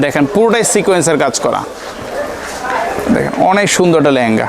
দেখেন, পুরোটাই সিকোয়েন্সের কাজ করা। দেখেন, অনেক সুন্দর একটা লেহেঙ্গা।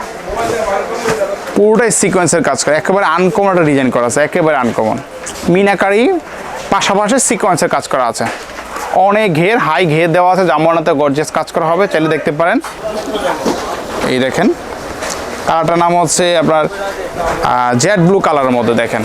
পুরোটাই সিকোয়েন্সের কাজ করা। একেবারে আনকমন একটা ডিজাইন করা আছে, একেবারে আনকমন মিনাকারি পাশাপাশি সিকোয়েন্সের কাজ করা আছে। অনেক ঘের হাই ঘের দেওয়া আছে জামানাতে গর্জেস কাজ করা হবে, চাইলে দেখতে পারেন। এই দেখেন, কালারটার নাম হচ্ছে আপনার জেড ব্লু কালারের মধ্যে দেখেন।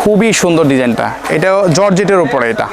খুবই সুন্দর ডিজাইনটা এটা জর্জেটের উপরে এটা।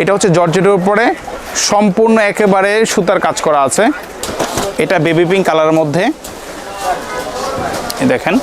এটা হচ্ছে জর্জেটের উপরে সম্পূর্ণ একেবারে সুতার কাজ করা আছে। এটা বেবি পিঙ্ক কালারের মধ্যে। দেখেন,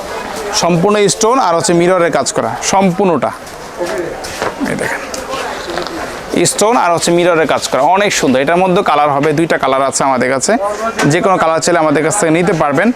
সম্পূর্ণ স্টোন আর হচ্ছে মিররের কাজ করা, সম্পূর্ণটা। দেখেন স্টোন আর হচ্ছে মিররের কাজ করা, অনেক সুন্দর। এটার মধ্যে কালার হবে, দুইটা কালার আছে আমাদের কাছে। যে কোনো কালার চাইলে আমাদের কাছ থেকে নিতে পারবেন।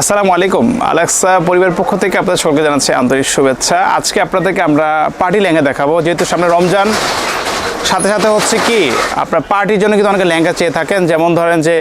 আসসালামু আলাইকুম। আলেক্সা পরিবারের পক্ষ থেকে আপনাদের সকলকে জানাচ্ছি আন্তরিক শুভেচ্ছা। আজকে আপনাদেরকে আমরা পার্টি লেহেঙ্গা দেখাবো। যেহেতু সামনে রমজান সাথে সাথে হচ্ছে কি, আপনার পার্টির জন্য কিন্তু অনেকে লেহেঙ্গা চেয়ে থাকেন। যেমন ধরেন যে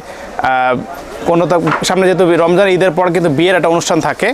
কোনো তো সামনে যেহেতু রমজান, ঈদের পর কিন্তু বিয়ের একটা অনুষ্ঠান থাকে।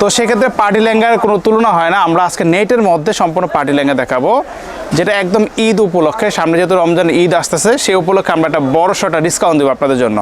তো সেক্ষেত্রে পার্টি লেহেঙ্গার কোনো তুলনা হয় না। আমরা আজকে নেটের মধ্যে সম্পূর্ণ পার্টি লেহেঙ্গা দেখাবো। যেটা একদম ঈদ উপলক্ষে, সামনে যেহেতু রমজান, ঈদ আসতেছে, সেই উপলক্ষে আমরা একটা বড় সড়টা ডিসকাউন্ট দেবো আপনাদের জন্য।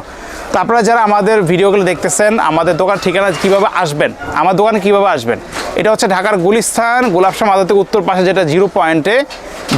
তো আপনারা যারা আমাদের ভিডিওগুলো দেখতেছেন, আমাদের দোকান ঠিকানা কীভাবে আসবেন, আমার দোকানে কীভাবে আসবেন, এটা হচ্ছে ঢাকার গুলিস্থান গোলাপশাহ মাদার উত্তর পাশে যেটা জিরো পয়েন্টে,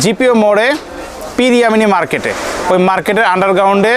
জিপিও মোড়ে পিরিয়ামিনি মার্কেটে। ওই মার্কেটের আন্ডারগ্রাউন্ডে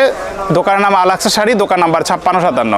দোকানের নাম আলাক্সা শাড়ি, দোকান নাম্বার ছাপ্পান্ন সাতান্ন।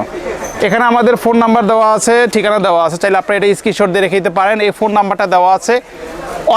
এখানে আমাদের ফোন নাম্বার দেওয়া আছে, ঠিকানা দেওয়া আছে। চাইলে আপনারা এটা স্ক্রিনশট দিয়ে রেখে দিতে পারেন। এই ফোন নাম্বারটা দেওয়া আছে।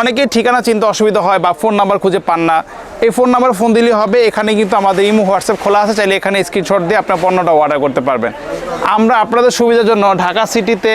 অনেকেই ঠিকানা চিনতে অসুবিধা হয় বা ফোন নাম্বার খুঁজে পান না। এই ফোন নাম্বার ফোন দিলেই হবে। এখানে কিন্তু আমাদের ইমো, হোয়াটসঅ্যাপ খোলা আছে। চাইলে এখানে স্ক্রিনশট দিয়ে আপনার পণ্যটা অর্ডার করতে পারবেন। আমরা আপনাদের সুবিধার জন্য ঢাকা সিটিতে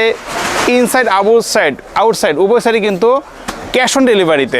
ইনসাইড আউটসাইড আউটসাইড উভয় সাইডে কিন্তু ক্যাশ অন ডেলিভারিতে।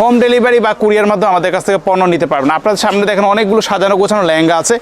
হোম ডেলিভারি বা কুরিয়ার মাধ্যমে আমাদের কাছ থেকে পণ্য নিতে পারবেন। আপনাদের সামনে দেখেন অনেকগুলো সাজানো গোছানো লেহেঙ্গা আছে।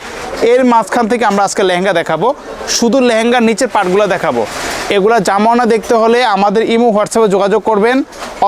এর মাঝখান থেকে আমরা আজকে লেহেঙ্গা দেখাবো। শুধু লেহেঙ্গার নিচের পার্টগুলো দেখাবো। এগুলা জামানা দেখতে হলে আমাদের ইমো হোয়াটসঅ্যাপে যোগাযোগ করবেন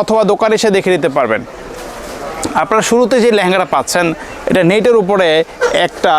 অথবা দোকানে এসে দেখে নিতে পারবেন। আপনারা শুরুতে যে লেহেঙ্গাটা পাচ্ছেন, এটা নেটের উপরে একটা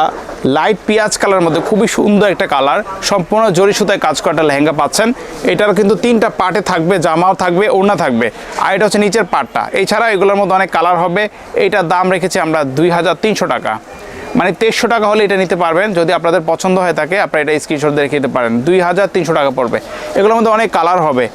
লাইট পেঁয়াজ কালার মধ্যে খুবই সুন্দর একটা কালার সম্পূর্ণ জরি সুতায় কাজ করা একটা লেহেঙ্গা পাচ্ছেন। এটার কিন্তু তিনটা পার্টে থাকবে, জামাও থাকবে, ওড়না থাকবে। আর এটা হচ্ছে নিচের পার্টটা এছাড়া এগুলোর মধ্যে অনেক কালার হবে। এইটার দাম রেখেছি আমরা দুই হাজার তিনশো টাকা। মানে তেইশশো টাকা হলে এটা নিতে পারবেন। যদি আপনাদের পছন্দ হয়ে থাকে, আপনারা এটা স্ক্রিনশট রেখে দিতে পারেন। দুই হাজার তিনশো টাকা পড়বে। এগুলোর মধ্যে অনেক কালার হবে।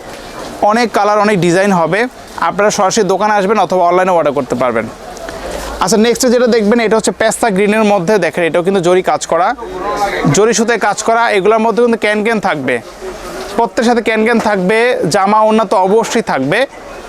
অনেক কালার অনেক ডিজাইন হবে। আপনারা সরাসরি দোকানে আসবেন অথবা অনলাইনে অর্ডার করতে পারবেন। আচ্ছা নেক্সটে যেটা দেখবেন, এটা হচ্ছে পেস্তা গ্রিনের মধ্যে দেখেন, এটাও কিন্তু জরি কাজ করা। জরি সুতায় কাজ করা, এগুলোর মধ্যে কিন্তু ক্যান ক্যান থাকবে। প্রত্যেকের সাথে ক্যান ক্যান থাকবে, জামা ওড়না তো অবশ্যই থাকবে।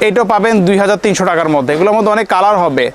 এটাও পাবেন দুই হাজার তিনশো টাকার মধ্যে। এগুলোর মধ্যে অনেক কালার হবে।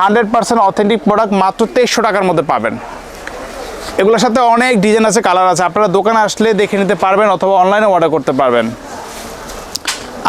হান্ড্রেড পার্সেন্ট অথেন্টিক প্রোডাক্ট মাত্র তেইশশো টাকার মধ্যে পাবেন। এগুলোর সাথে অনেক ডিজাইন আছে কালার আছে। আপনারা দোকানে আসলে দেখে নিতে পারবেন অথবা অনলাইনে অর্ডার করতে পারবেন।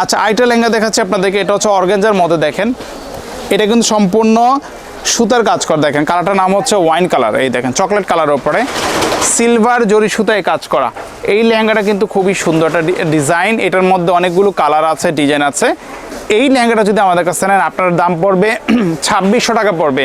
আচ্ছা আইটা লেহেঙ্গা দেখাচ্ছি আপনাদেরকে, এটা হচ্ছে অর্গেঞ্জার মধ্যে দেখেন। এটা কিন্তু সম্পূর্ণ সুতার কাজ করা দেখেন। কালারটার নাম হচ্ছে ওয়াইন কালার, এই দেখেন, চকলেট কালারের ওপরে সিলভার জরি সুতায় কাজ করা। এই লেহেঙ্গাটা কিন্তু খুবই সুন্দর একটা ডিজাইন। এটার মধ্যে অনেকগুলো কালার আছে, ডিজাইন আছে। এই লেহেঙ্গাটা যদি আমাদের কাছে নেন, আপনার দাম পড়বে ছাব্বিশশো টাকা পড়বে।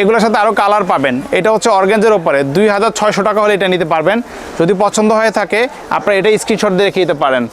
এগুলোর সাথে আরও কালার পাবেন। এটা হচ্ছে অর্গেঞ্জের ওপরে দুই হাজার ছয়শো টাকা হলে এটা নিতে পারবেন। যদি পছন্দ হয়ে থাকে, আপনারা এটা স্ক্রিনশট দিয়ে রেখে দিতে পারেন।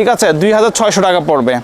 ঠিক আছে, দুই হাজার ছয়শো টাকা পড়বে।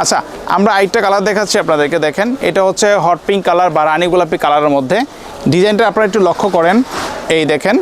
আচ্ছা আমরা আরেকটা কালার দেখাচ্ছি আপনাদেরকে, দেখেন, এটা হচ্ছে হট পিঙ্ক কালার বা রানী গোলাপি কালারের মধ্যে। ডিজাইনটা আপনারা একটু লক্ষ্য করেন, এই দেখেন,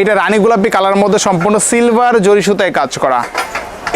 এটা রানী গোলাপি কালারের মধ্যে সম্পূর্ণ সিলভার জরি সুতায় কাজ করা।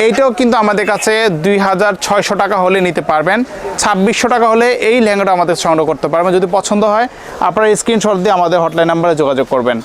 এইটাও কিন্তু আমাদের কাছে দুই হাজার ছয়শো টাকা হলে নিতে পারবেন, ছাব্বিশশো টাকা হলে এই লেহেঙ্গাটা আমাদের সংগ্রহ করতে পারবেন। যদি পছন্দ হয়, আপনারা স্ক্রিনশট দিয়ে আমাদের হটলাইন নাম্বারে যোগাযোগ করবেন।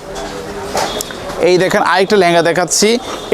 এই দেখেন আরেকটা লেহেঙ্গা দেখাচ্ছি।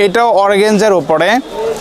এটাও অর্গেঞ্জার ওপরে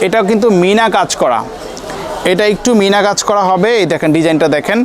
এটাও কিন্তু মিনা কাজ করা। এটা একটু মিনা কাজ করা হবে। এই দেখেন ডিজাইনটা দেখেন।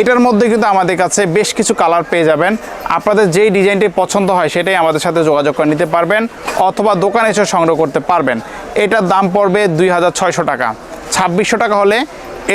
এটার মধ্যে কিন্তু আমাদের কাছে বেশ কিছু কালার পেয়ে যাবেন। আপনাদের যেই ডিজাইনটি পছন্দ হয়, সেটাই আমাদের সাথে যোগাযোগ করে নিতে পারবেন অথবা দোকানে এসে সংগ্রহ করতে পারবেন। এটার দাম পড়বে দুই হাজার ছয়শো টাকা। ছাব্বিশশো টাকা হলে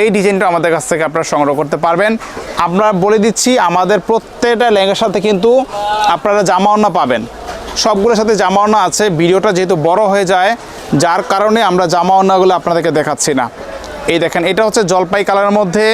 এই ডিজাইনটা আমাদের কাছ থেকে আপনারা সংগ্রহ করতে পারবেন। আমরা বলে দিচ্ছি, আমাদের প্রত্যেকটা লেহেঙ্গার সাথে কিন্তু আপনারা জামা পাবেন। সবগুলোর সাথে জামা ওড়না আছে। ভিডিওটা যেহেতু বড় হয়ে যায়, যার কারণে আমরা জামা ওড়নাগুলো আপনাদেরকে দেখাচ্ছি না। এই দেখেন, এটা হচ্ছে জলপাই কালারের মধ্যে,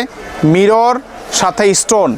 মিরর, সাথে স্টোন।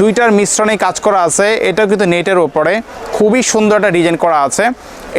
দুইটার মিশ্রণে কাজ করা আছে। এটা কিন্তু নেটের ওপরে খুবই সুন্দর একটা ডিজাইন করা আছে।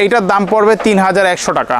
এইটার দাম পড়বে তিন হাজার একশো টাকা।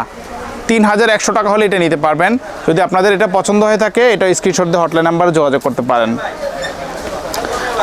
তিন হাজার একশো টাকা হলে এটা নিতে পারবেন। যদি আপনাদের এটা পছন্দ হয়ে থাকে, এটা স্ক্রিনশট দিয়ে হটলাইন নাম্বারে যোগাযোগ করতে পারেন।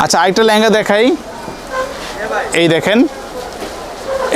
আচ্ছা আরেকটা লেহেঙ্গা দেখাই। এই দেখেন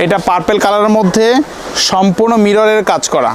এটা পার্পেল কালারের মধ্যে সম্পূর্ণ মিররের কাজ করা।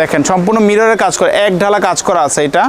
দেখেন, সম্পূর্ণ মিররের কাজ করা, এক ঢালা কাজ করা আছে এটা।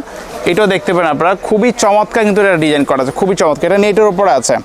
এটাও দেখতে পারেন আপনারা, খুবই চমৎকার কিন্তু এটা ডিজাইন করা আছে, খুবই চমৎকার। এটা নেটের উপরে আছে।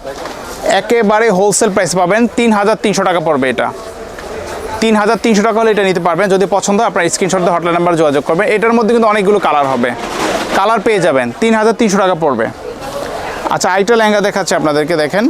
একেবারে হোলসেল প্রাইস পাবেন তিন হাজার তিনশো টাকা পড়বে এটা। তিন হাজার তিনশো টাকা হলে এটা নিতে পারবেন, যদি পছন্দ হয় আপনার স্ক্রিনশট দিয়ে হটলাইন নাম্বার যোগাযোগ করবেন। এটার মধ্যে কিন্তু অনেকগুলো কালার হবে। কালার পেয়ে যাবেন তিন হাজার তিনশো টাকা পড়বে। আচ্ছা আইটা লেহেঙ্গা দেখাচ্ছে আপনাদেরকে, দেখেন।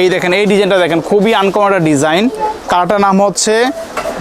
এই দেখেন, এই ডিজাইনটা দেখেন, খুবই আনকমন একটা ডিজাইন। কালারটার নাম হচ্ছে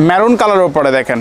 ম্যারুন কালারের উপরে, দেখেন।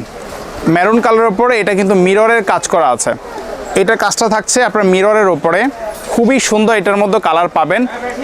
ম্যারুন কালারের উপরে এটা কিন্তু মিররের কাজ করা আছে। এটার কাজটা থাকছে আপনার মিররের উপরে। খুবই সুন্দর এটার মধ্যে কালার পাবেন।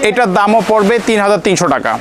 এটার দামও পড়বে তিন হাজার তিনশো টাকা।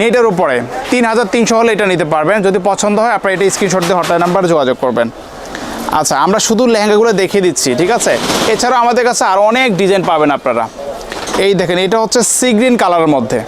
নেটের উপরে তিন হাজার তিনশো হলে এটা নিতে পারবেন। যদি পছন্দ হয়, আপনার এটা স্ক্রিনশট দিয়ে হটলাইন নাম্বার যোগাযোগ করবেন। আচ্ছা আমরা শুধু লেহেঙ্গাগুলো দেখিয়ে দিচ্ছি, ঠিক আছে? এছাড়াও আমাদের কাছে আরও অনেক ডিজাইন পাবেন আপনারা। এই দেখেন, এটা হচ্ছে সি গ্রিন কালারের মধ্যে।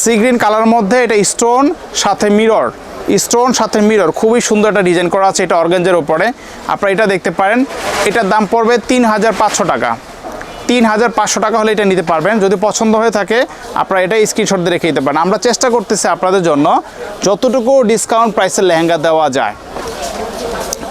সি গ্রিন কালারের মধ্যে এটা স্টোন, সাথে মিরর। স্টোন, সাথে মিরর, খুবই সুন্দর একটা ডিজাইন করা আছে এটা অর্গেঞ্জের উপরে। আপনারা এটা দেখতে পারেন, এটার দাম পড়বে তিন হাজার পাঁচশো টাকা। তিন হাজার পাঁচশো টাকা হলে এটা নিতে পারবেন। যদি পছন্দ হয়ে থাকে, আপনারা এটা স্ক্রিনশট দিয়ে রেখে দিতে পারেন। আমরা চেষ্টা করতেছি আপনাদের জন্য যতটুকু ডিসকাউন্ট প্রাইসের লেহেঙ্গা দেওয়া যায়।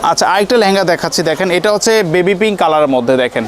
আচ্ছা আরেকটা লেহেঙ্গা দেখাচ্ছি। দেখেন, এটা হচ্ছে বেবি পিঙ্ক কালারের মধ্যে, দেখেন।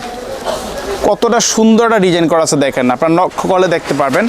কতটা সুন্দর একটা ডিজাইন করা আছে দেখেন, আপনার লক্ষ্য করলে দেখতে পারবেন।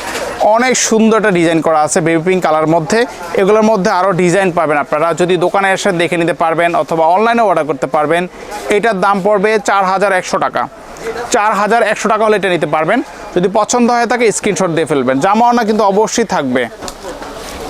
অনেক সুন্দর একটা ডিজাইন করা আছে বেবি পিঙ্ক কালার মধ্যে। এগুলোর মধ্যে আরও ডিজাইন পাবেন আপনারা। যদি দোকানে এসে দেখে নিতে পারবেন অথবা অনলাইনে অর্ডার করতে পারবেন, এটার দাম পড়বে চার হাজার একশো টাকা। চার হাজার একশো টাকা হলে এটা নিতে পারবেন। যদি পছন্দ হয় তাকে স্ক্রিনশট দিয়ে ফেলবেন। জামাওনা কিন্তু অবশ্যই থাকবে।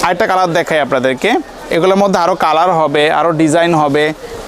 আরেকটা কালার দেখাই আপনাদেরকে। এগুলোর মধ্যে আরও কালার হবে আরও ডিজাইন হবে।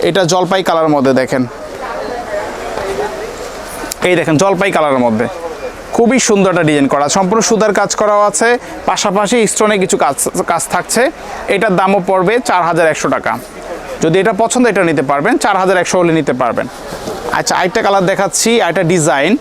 এটা জলপাই কালার মধ্যে দেখেন। এই দেখেন জলপাই কালারের মধ্যে। খুবই সুন্দর একটা ডিজাইন করা, সম্পূর্ণ সুতার কাজ করাও আছে, পাশাপাশি স্টোনে কিছু কাজ কাজ থাকছে। এটার দামও পড়বে চার হাজার একশো টাকা। যদি এটা পছন্দ, এটা নিতে পারবেন, চার হাজার একশো হলে নিতে পারবেন। আচ্ছা আরেকটা কালার দেখাচ্ছি, আরেকটা ডিজাইন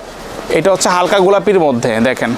এটা হচ্ছে হালকা গোলাপির মধ্যে, দেখেন।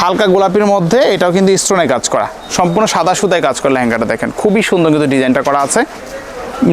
হালকা গোলাপির মধ্যে, এটাও কিন্তু স্টোনে কাজ করা। সম্পূর্ণ সাদা সুতায় কাজ করা লেহেঙ্গাটা, দেখেন। খুবই সুন্দর কিন্তু ডিজাইনটা করা আছে।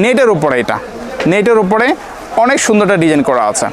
নেটের উপরে এটা। নেটের উপরে অনেক সুন্দর একটা ডিজাইন করা আছে।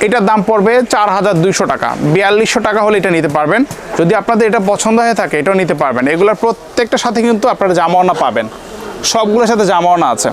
এটার দাম পড়বে চার হাজার দুইশো টাকা। বিয়াল্লিশশো টাকা হলে এটা নিতে পারবেন। যদি আপনাদের এটা পছন্দ হয়ে থাকে, এটাও নিতে পারবেন। এগুলোর প্রত্যেকটার সাথে কিন্তু আপনারা জামাওনা পাবেন। সবগুলোর সাথে জামাওনা আছে।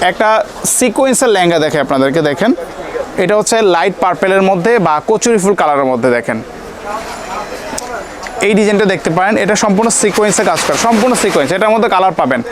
একটা সিকোয়েন্সের লেহেঙ্গা দেখে আপনাদেরকে দেখেন। এটা হচ্ছে লাইট পার্পেলের মধ্যে বা কচুরি ফুল কালারের মধ্যে দেখেন। এই ডিজাইনটা দেখতে পারেন। এটা সম্পূর্ণ সিকোয়েন্সে কাজ করে। সম্পূর্ণ সিকোয়েন্স এটার মধ্যে কালার পাবেন।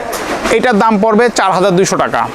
এটার দাম পড়বে চার হাজার দুইশো টাকা।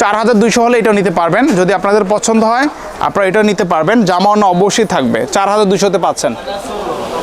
চার হাজার দুইশো হলে এটাও নিতে পারবেন। যদি আপনাদের পছন্দ হয়, আপনারা এটাও নিতে পারবেন। জামা অন্য অবশ্যই থাকবে। চার হাজার দুইশোতে পাচ্ছেন।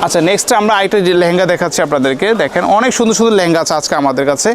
আচ্ছা নেক্সট আমরা আরেকটা লেহেঙ্গা দেখাচ্ছি আপনাদেরকে। দেখেন, অনেক সুন্দর সুন্দর লেহেঙ্গা আছে আজকে আমাদের কাছে।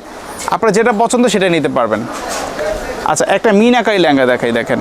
আপনারা যেটা পছন্দ সেটা নিতে পারবেন। আচ্ছা একটা মিনাকারি লেহেঙ্গা দেখাই, দেখেন।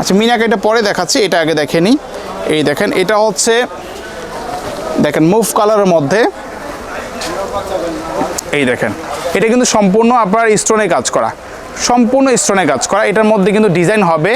আচ্ছা মিনাকারিটা পরে দেখাচ্ছি, এটা আগে দেখে নিই। এই দেখেন, এটা হচ্ছে, দেখেন মুভ কালারের মধ্যে। এই দেখেন, এটা কিন্তু সম্পূর্ণ আপনার স্টোনে কাজ করা। সম্পূর্ণ স্টোনে কাজ করা। এটার মধ্যে কিন্তু ডিজাইন হবে,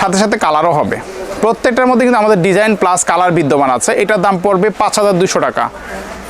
সাথে সাথে কালারও হবে। প্রত্যেকটার মধ্যে কিন্তু আমাদের ডিজাইন প্লাস কালার বিদ্যমান আছে। এটার দাম পড়বে পাঁচ হাজার দুশো টাকা।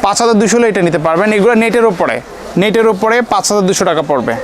পাঁচ হাজার দুশো হলে এটা নিতে পারবেন। এগুলো নেটের ওপরে নেটের ওপরে পাঁচ হাজার দুশো টাকা পড়বে।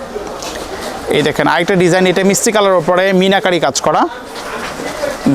এই দেখেন, আরেকটা ডিজাইন এটা মিষ্টি কালার ওপরে মিনাকারি কাজ করা।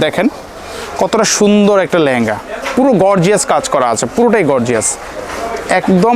দেখেন, কতটা সুন্দর একটা লেহেঙ্গা। পুরো গর্জিয়াস কাজ করা আছে। পুরোটাই গর্জিয়াস একদম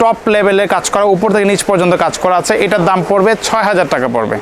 টপ লেভেলে কাজ করা, উপর থেকে নিচ পর্যন্ত কাজ করা আছে, এটার দাম পড়বে ছয় হাজার টাকা পড়বে।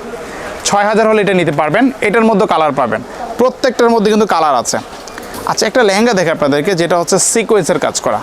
ছয় হাজার হলে এটা নিতে পারবেন, এটার মধ্যে কালার পাবেন। প্রত্যেকটার মধ্যে কিন্তু কালার আছে। আচ্ছা একটা লেহেঙ্গা দেখে আপনাদেরকে, যেটা হচ্ছে সিকোয়েন্সের কাজ করা।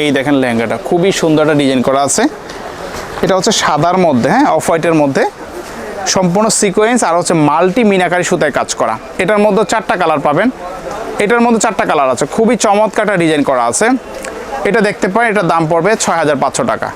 এই দেখেন লেহেঙ্গাটা, খুবই সুন্দর একটা ডিজাইন করা আছে। এটা হচ্ছে সাদার মধ্যে হ্যাঁ অফ হোয়াইটের মধ্যে। সম্পূর্ণ সিকোয়েন্স আর হচ্ছে মাল্টি মিনাকারি সুতায় কাজ করা। এটার মধ্যে চারটা কালার পাবেন। এটার মধ্যে চারটা কালার আছে। খুবই চমৎকার একটা ডিজাইন করা আছে। এটা দেখতে পারেন, এটার দাম পড়বে ছয় হাজার পাঁচশো টাকা।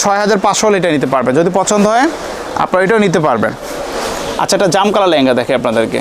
ছয় হাজার পাঁচশো হলে এটা নিতে পারবেন। যদি পছন্দ হয়, আপনারা এটাও নিতে পারবেন। আচ্ছা এটা জাম কালার লেহেঙ্গা দেখে আপনাদেরকে।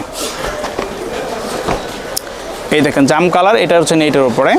এই দেখেন, জাম কালার, এটা হচ্ছে নেটের উপরে।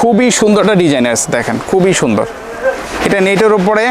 খুবই সুন্দর একটা ডিজাইন আছে, দেখেন, খুবই সুন্দর। এটা নেটের উপরে,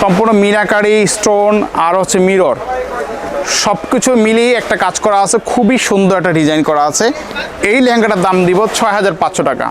সম্পূর্ণ মিনাকারি, স্টোন, আর হচ্ছে মিরর। সব কিছু মিলিয়ে একটা কাজ করা আছে, খুবই সুন্দর একটা ডিজাইন করা আছে। এই লেহেঙ্গাটার দাম দিব ছয় হাজার পাঁচশো টাকা।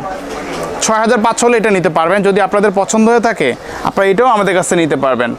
ছয় হাজার পাঁচশো হলে এটা নিতে পারবেন। যদি আপনাদের পছন্দ হয়ে থাকে, আপনারা এটাও আমাদের কাছে নিতে পারবেন।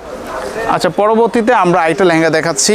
আচ্ছা পরবর্তীতে আমরা আরেকটা লেহেঙ্গা দেখাচ্ছি।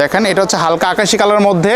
দেখেন, এটা হচ্ছে হালকা আকাশি কালারের মধ্যে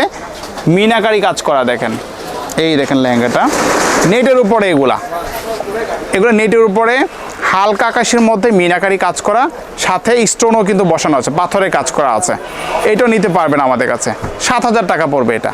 মিনাকারি কাজ করা, দেখেন। এই দেখেন লেহেঙ্গাটা। নেটের উপরে এগুলা। এগুলো নেটের উপরে হালকা আকাশের মধ্যে মিনাকারি কাজ করা, সাথে স্টোনও কিন্তু বসানো আছে, পাথরের কাজ করা আছে। এটাও নিতে পারবেন আমাদের কাছে। সাত হাজার টাকা পড়বে এটা।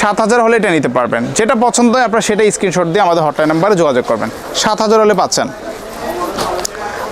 সাত হাজার হলে এটা নিতে পারবেন। যেটা পছন্দ হয় আপনারা সেটা স্ক্রিনশট দিয়ে আমাদের হটলাইন নাম্বারে যোগাযোগ করবেন। সাত হাজার হলে পাচ্ছেন।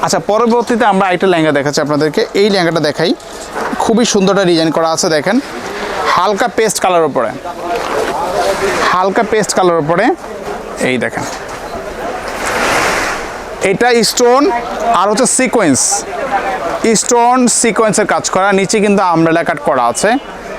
আচ্ছা পরবর্তীতে আমরা একটা লেহেঙ্গা দেখাচ্ছি আপনাদেরকে। এই লেহেঙ্গাটা দেখাই। খুবই সুন্দরটা ডিজাইন করা আছে, দেখেন। হালকা পেস্ট কালার উপরে। হালকা পেস্ট কালার উপরে। এই দেখেন। এটা স্টোন আর হচ্ছে সিকোয়েন্স স্টোন সিকোয়েন্সের কাজ করা। নিচে কিন্তু আমরেলা কাট করা আছে।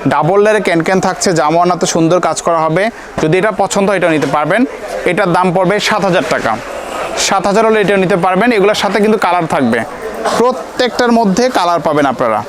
ডাবল লেয়ারে ক্যান থাকছে জামানাতে সুন্দর কাজ করা হবে। যদি এটা পছন্দ হয় এটা নিতে পারবেন। এটার দাম পড়বে সাত হাজার টাকা। সাত হাজার হলে এটা নিতে পারবেন। এগুলোর সাথে কিন্তু কালার থাকবে। প্রত্যেকটার মধ্যে কালার পাবেন আপনারা।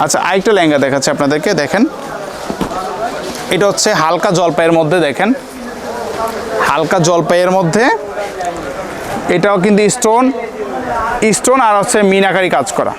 আচ্ছা আরেকটা লেহেঙ্গা দেখাচ্ছে আপনাদেরকে। দেখেন। এটা হচ্ছে হালকা জলপাইয়ের মধ্যে, দেখেন। হালকা জলপাইয়ের মধ্যে এটাও কিন্তু স্টোন স্টোন আর হচ্ছে মিনাকারি কাজ করা।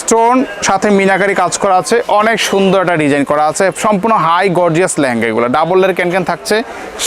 স্টোন সাথে মিনাকারি কাজ করা আছে, অনেক সুন্দর একটা ডিজাইন করা আছে, সম্পূর্ণ হাই গর্জিয়াস লেহেঙ্গা এগুলো। ডাবল লেয়ার ক্যান ক্যান থাকছে,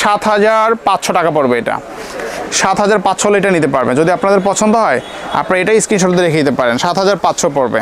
সাত হাজার পাঁচশো টাকা পড়বে এটা। সাত হাজার পাঁচশো এটা নিতে পারবেন। যদি আপনাদের পছন্দ হয়, আপনারা এটাই স্ক্রিনশট রেখে দিতে পারেন, সাত হাজার পাঁচশো পড়বে।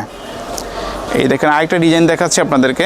এই দেখেন আরেকটা ডিজাইন দেখাচ্ছি আপনাদেরকে।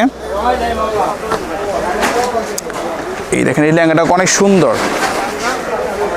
এই দেখেন এই লেহেঙ্গাটা অনেক সুন্দর।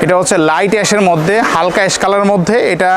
এটা হচ্ছে লাইট অ্যাশের মধ্যে, হালকা অ্যাশ কালারের মধ্যে। এটা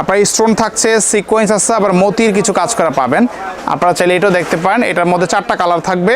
আপনার স্টোন থাকছে সিকোয়েন্স আছে, আবার মতির কিছু কাজ করা পাবেন। আপনারা চাইলে এটাও দেখতে পারেন। এটার মধ্যে চারটা কালার থাকবে।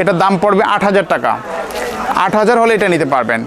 এটার দাম পড়বে আট হাজার টাকা। আট হাজার হলে এটা নিতে পারবেন।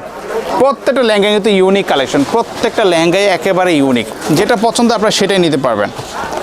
প্রত্যেকটা লেহেঙ্গা কিন্তু ইউনিক কালেকশন প্রত্যেকটা লেহেঙ্গাই একেবারে ইউনিক যেটা পছন্দ আপনারা সেটাই নিতে পারবেন।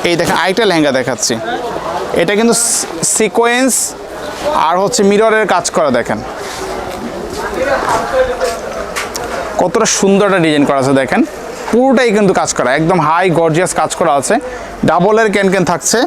এই দেখেন, আরেকটা লেহেঙ্গা দেখাচ্ছি। এটা কিন্তু সিকোয়েন্স আর হচ্ছে মিররের কাজ করা দেখেন। কতটা সুন্দর একটা ডিজাইন করা আছে দেখেন। পুরোটাই কিন্তু কাজ করা, একদম হাই গর্জিয়াস কাজ করা আছে। ডাবলের ক্যান ক্যান থাকছে,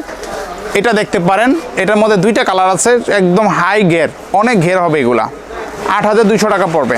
এটা দেখতে পারেন। এটার মধ্যে দুইটা কালার আছে, একদম হাই ঘের অনেক ঘের হবে এগুলা। আট হাজার দুইশো টাকা পড়বে।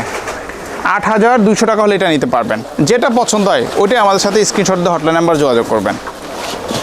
আট হাজার দুইশো টাকা হলে এটা নিতে পারবেন। যেটা পছন্দ হয়, ওইটাই আমাদের সাথে স্ক্রিনশট দিয়ে হটলাইন নাম্বার যোগাযোগ করবেন।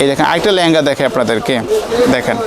এই দেখেন, আরেকটা লেহেঙ্গা দেখে আপনাদেরকে, দেখেন।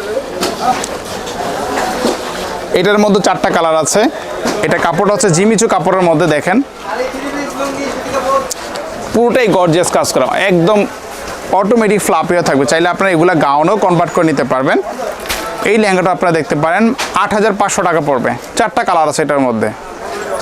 এটার মধ্যে চারটা কালার আছে। এটা কাপড়টা হচ্ছে জিমিচু কাপড়ের মধ্যে, দেখেন। পুরোটাই গর্জিয়াস কাজ করা। একদম অটোমেটিক ফ্লাপ হয়ে থাকবে। চাইলে আপনারা এগুলা গাউনও কনভার্ট করে নিতে পারবেন। এই লেহেঙ্গাটা আপনারা দেখতে পারেন আট হাজার পাঁচশো টাকা পড়বে। চারটা কালার আছে এটার মধ্যে।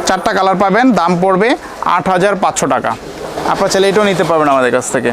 চারটা কালার পাবেন দাম পড়বে আট হাজার পাঁচশো টাকা। আপনারা চাইলে এটাও নিতে পারবেন আমাদের কাছ থেকে।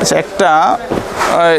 আচ্ছা একটা আহ,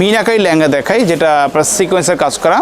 মিনাকারি লেহেঙ্গা দেখাই যেটা আপনার সিকোয়েন্সের কাজ করা।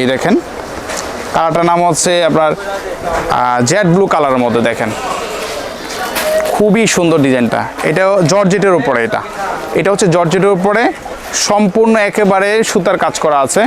এই দেখেন। কালারটার নাম হচ্ছে আপনার জেড ব্লু কালারের মধ্যে দেখেন। খুবই সুন্দর ডিজাইনটা। এটা জর্জেটের উপরে এটা। এটা হচ্ছে জর্জেটের উপরে সম্পূর্ণ একেবারে সুতার কাজ করা আছে।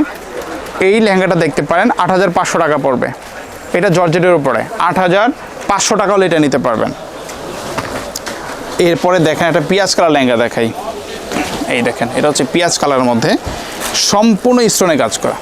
এই লেহেঙ্গাটা দেখতে পারেন, আট হাজার পাঁচশো টাকা পড়বে। এটা জর্জেটের উপরে। আট হাজার পাঁচশো টাকা হলে এটা নিতে পারবেন। এরপরে দেখেন একটা পিঁয়াজ কালার লেহেঙ্গা দেখাই। এই দেখেন, এটা হচ্ছে পিঁয়াজ কালারের মধ্যে সম্পূর্ণ স্টোনে কাজ করা।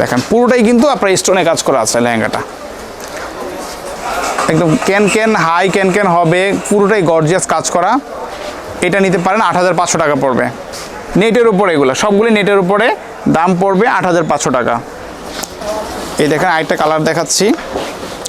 দেখেন, পুরোটাই কিন্তু আপনার স্টোনে কাজ করা আছে লেহেঙ্গাটা। একদম can can high can can হবে, পুরোটাই গর্জিয়াস কাজ করা। এটা নিতে পারেন আট হাজার পাঁচশো টাকা পড়বে। নেটের উপরে এগুলো সবগুলি নেটের উপরে দাম পড়বে আট হাজার পাঁচশো টাকা। এই দেখেন আরেকটা কালার দেখাচ্ছি।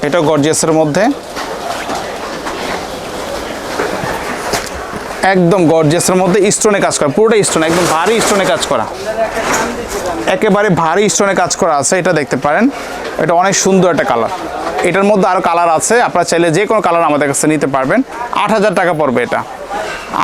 এটা গর্জিয়াসের মধ্যে। একদম গর্জিয়াসের মধ্যে স্টোনে কাজ করা, পুরোটাই স্টোন একদম ভারী স্টোনে কাজ করা। একেবারে ভারী স্টোনে কাজ করা আছে, এটা দেখতে পারেন। এটা অনেক সুন্দর একটা কালার এটার মধ্যে আরও কালার আছে, আপনারা চাইলে যে কোনো কালার আমাদের কাছে নিতে পারবেন। আট হাজার টাকা পড়বে এটা।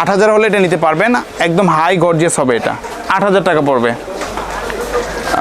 আট হাজার হলে এটা নিতে পারবেন, একদম হাই গর্জিয়াস হবে এটা। আট হাজার টাকা পড়বে।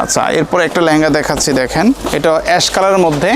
আচ্ছা এরপর একটা লেহেঙ্গা দেখাচ্ছি, দেখেন। এটা অ্যাশ কালারের মধ্যে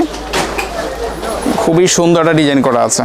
খুবই সুন্দর একটা ডিজাইন করা আছে।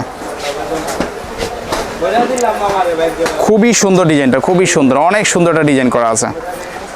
খুবই সুন্দর ডিজাইনটা, খুবই সুন্দর, অনেক সুন্দর একটা ডিজাইন করা আছে।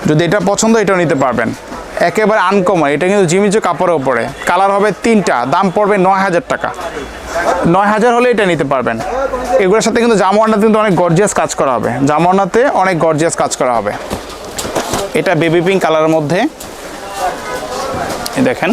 যদি এটা পছন্দ এটাও নিতে পারবেন। একেবারে আনকমন এটা কিন্তু জিমিচু কাপড়ের উপরে। কালার হবে তিনটা, দাম পড়বে নয় হাজার টাকা। নয় হাজার হলে এটা নিতে পারবেন। এগুলোর সাথে কিন্তু জামানাতে কিন্তু অনেক গর্জিয়াস কাজ করা হবে। জামানাতে অনেক গর্জিয়াস কাজ করা হবে। এটা বেবি পিঙ্ক কালারের মধ্যে। দেখেন,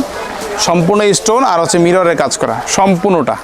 সম্পূর্ণ স্টোন আর হচ্ছে মিররের কাজ করা, সম্পূর্ণটা।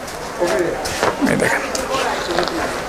দেখেন।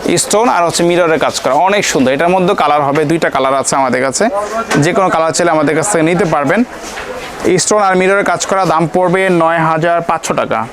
স্টোন আর হচ্ছে মিররের কাজ করা। অনেক সুন্দর। এটার মধ্যে কালার হবে, দুইটা কালার আছে আমাদের কাছে। যে কোনো কালার চাইলে আমাদের কাছ থেকে নিতে পারবেন। স্টোন আর মিররের কাজ করা দাম পড়বে নয় হাজার পাঁচশো টাকা।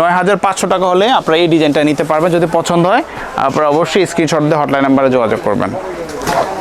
নয় হাজার পাঁচশো টাকা হলে আপনারা এই ডিজাইনটা নিতে পারবেন যদি পছন্দ হয়। আপনারা অবশ্যই স্ক্রিনশট দিয়ে হটলাইন নাম্বারে যোগাযোগ করবেন।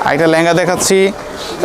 আরেকটা লেহেঙ্গা দেখাচ্ছি।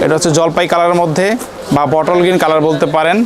এটা হচ্ছে জলপাই কালারের মধ্যে বা বটল গ্রিন কালার বলতে পারেন।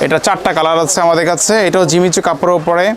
এটা চারটা কালার আছে আমাদের কাছে। এটাও জিমিচু কাপড়ের উপরে।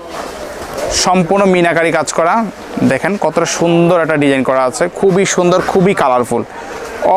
সম্পূর্ণ মিনাকারি কাজ করা। দেখেন কতটা সুন্দর একটা ডিজাইন করা আছে। খুবই সুন্দর, খুবই কালারফুল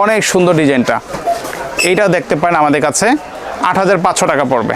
অনেক সুন্দর ডিজাইনটা। এইটাও দেখতে পারেন আমাদের কাছে। আট হাজার পাঁচশো টাকা পড়বে।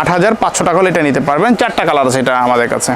আট হাজার পাঁচশো টাকা হলে এটা নিতে পারবেন। চারটা কালার আছে এটা আমাদের কাছে।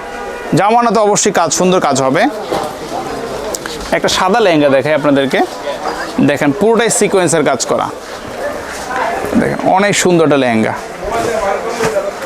জামানা তো অবশ্যই কাজ, সুন্দর কাজ হবে। একটা সাদা লেহেঙ্গা দেখাই আপনাদেরকে। দেখেন পুরোটাই সিকোয়েন্সের কাজ করা। দেখেন, অনেক সুন্দর একটা লেহেঙ্গা।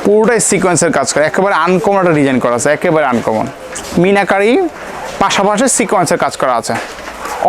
পুরোটাই সিকোয়েন্সের কাজ করা। একেবারে আনকমন একটা ডিজাইন করা আছে, একেবারে আনকমন মিনাকারি পাশাপাশি সিকোয়েন্সের কাজ করা আছে।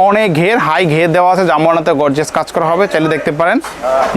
অনেক ঘের হাই ঘের দেওয়া আছে জামানাতে গর্জেস কাজ করা হবে, চাইলে দেখতে পারেন।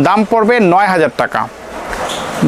দাম পড়বে নয় হাজার টাকা।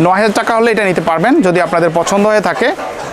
নয় হাজার টাকা হলে এটা নিতে পারবেন, যদি আপনাদের পছন্দ হয়ে থাকে,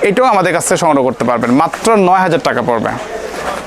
এটাও আমাদের কাছ থেকে সংগ্রহ করতে পারবেন। মাত্র নয় হাজার টাকা পড়বে।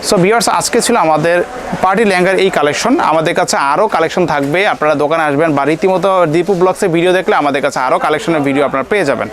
সো বিয়ার্স আজকে ছিল আমাদের পার্টি ল্যাঙ্গার এই কালেকশন আমাদের কাছে আরও কালেকশন থাকবে। আপনারা দোকানে আসবেন বা রীতিমতো দীপু ব্লগসে ভিডিও দেখলে আমাদের কাছে আরও কালেকশনের ভিডিও আপনারা পেয়ে যাবেন।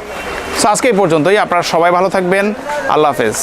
সো আজকে এই পর্যন্তই। আপনারা সবাই ভালো থাকবেন। আল্লাহ হাফেজ।